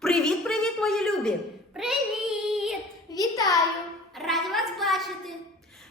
Привіт, привіт, мої любі! Привіт! Вітаю! Раді вас бачити!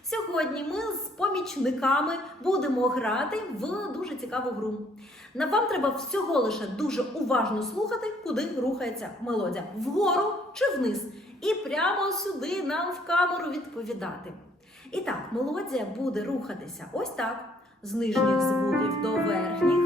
Сьогодні ми з помічниками будемо грати в дуже цікаву гру. На вам треба всього лише дуже уважно слухати, куди рухається мелодія вгору чи вниз. І прямо сюди нам в камеру відповідати. І так, мелодія буде рухатися ось так: з нижніх звуків до верхніх.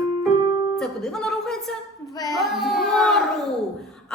Це куди вона рухається? Вгору!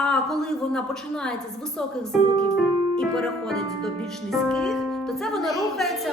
А коли вона починається з високих звуків і переходить до більш низьких, то це вона рухається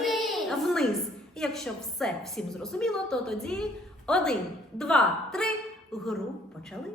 вниз. І якщо все всім зрозуміло, то тоді один, два, три. Гру почали.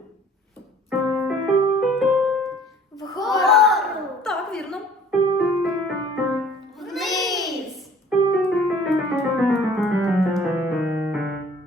Вгору! Так, вірно. Вниз!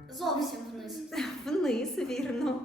Зовсім вниз. Вниз, вірно.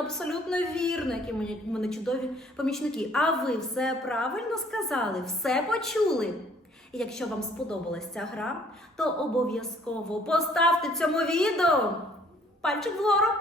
Абсолютно вірно, які мені- мене чудові помічники. А ви все правильно сказали, все почули. І якщо вам сподобалась ця гра, то обов'язково поставте цьому відео пальчик вгору.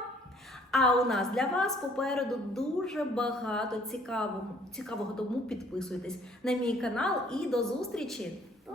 А у нас для вас попереду дуже багато цікавого. Цікавого, тому підписуйтесь на мій канал і до зустрічі! До